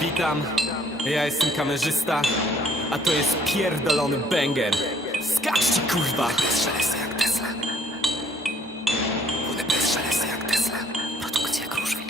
Witam, ja jestem kamerzysta, a to jest pierdolony banger. Skaczcie kurwa! Bez szelesty jak Tesla. Budę bez szelesty jak Tesla. Produkcja Kruszwil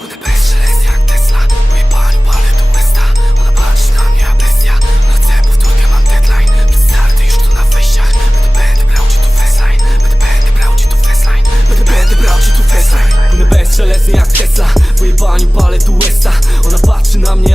Budę bez szelesty jak Tesla. Moje paniu palę do Westa. Ona patrzy na mnie, a bestia. Ona chce powtórkę, mam deadline. Starty już tu na wejściach. Będę, będę brał cię tu festline. Będę, będę brał cię tu festline. Będę, będę brał cię tu festline. Będę bezszelestny jak Tesla. Wyjebaniu palę tu Westa. Ona patrzy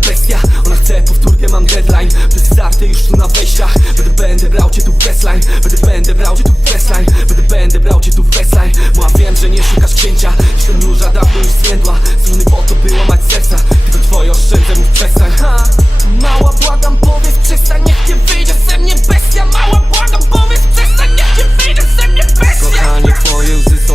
bestia Ona chce powtórkę, mam deadline. Przed starty już tu na wejściach. Będę, będę brał cię tu w westline Będę, będę brał cię tu w westline Będę, będę brał cię tu w westline Bo ja wiem, że nie szukasz księcia. Dawno już zwiędła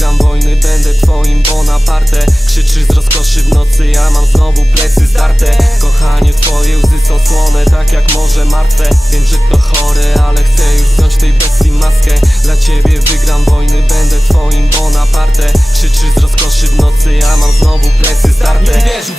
wygram wojny, będę twoim Bonaparte. Krzyczysz z rozkoszy w nocy, ja mam znowu plecy zdarte. Kochanie twoje łzy są słone tak jak morze martwe Wiem, że to chore, ale chcę już zdjąć tej bestii maskę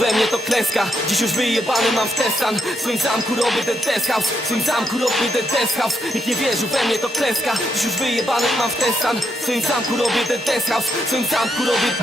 we mnie to klęska, dziś już wyjebany mam w ten stan. W swoim zamku robię ten dance house, w swoim zamku robię ten dance house. Nikt nie wierzył we mnie to klęska, dziś już wyjebany mam w ten stan. W swoim zamku robię ten dance house, w swoim zamku robię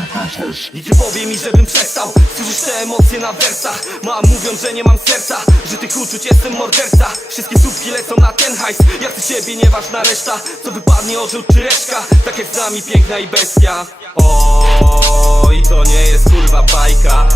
Nikt nie powie mi, żebym przestał. Słyszysz te emocje na wersach. Mam mówią, że nie mam serca. Że tych uczuć jestem morderca. Wszystkie słupki lecą na ten hajs. Ja chcę ciebie, nieważna reszta. Co wypadnie, orzeł czy reszka. Tak jak z nami piękna i bestia. O, i to nie jest kurwa bajka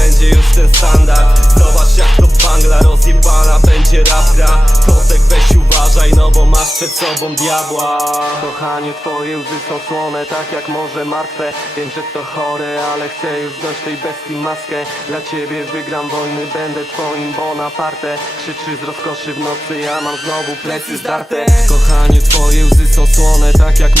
będzie już ten standard. Zobacz jak to bangla rozjebana będzie rapra Kotek weź uważaj, no bo masz przed sobą diabła. Kochanie, twoje łzy są słone, tak jak morze martwe. Wiem, że to chore, ale chcę już zdjąć tej bestii maskę. Dla ciebie wygram wojny, będę twoim Bonaparte. Krzyczy z rozkoszy w nocy, ja mam znowu plecy zdarte. Kochanie, twoje łzy są słone, tak jak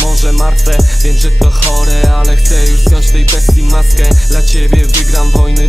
morze martwe. Wiem, że to chore, ale chcę już zdjąć tej bestii maskę. Dla ciebie wygram wojny,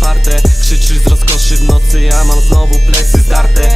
Bonaparte Krzyczy z rozkoszy w nocy, ja mam znowu plecy zdarte.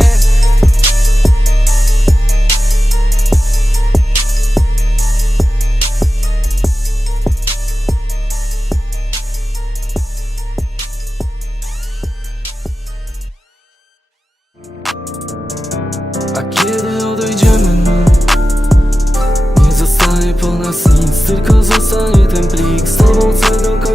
A kiedy odejdziemy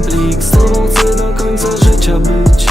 plik Z tobą chcę do końca życia być.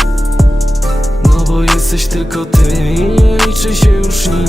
No bo jesteś tylko ty I nie liczy się już nic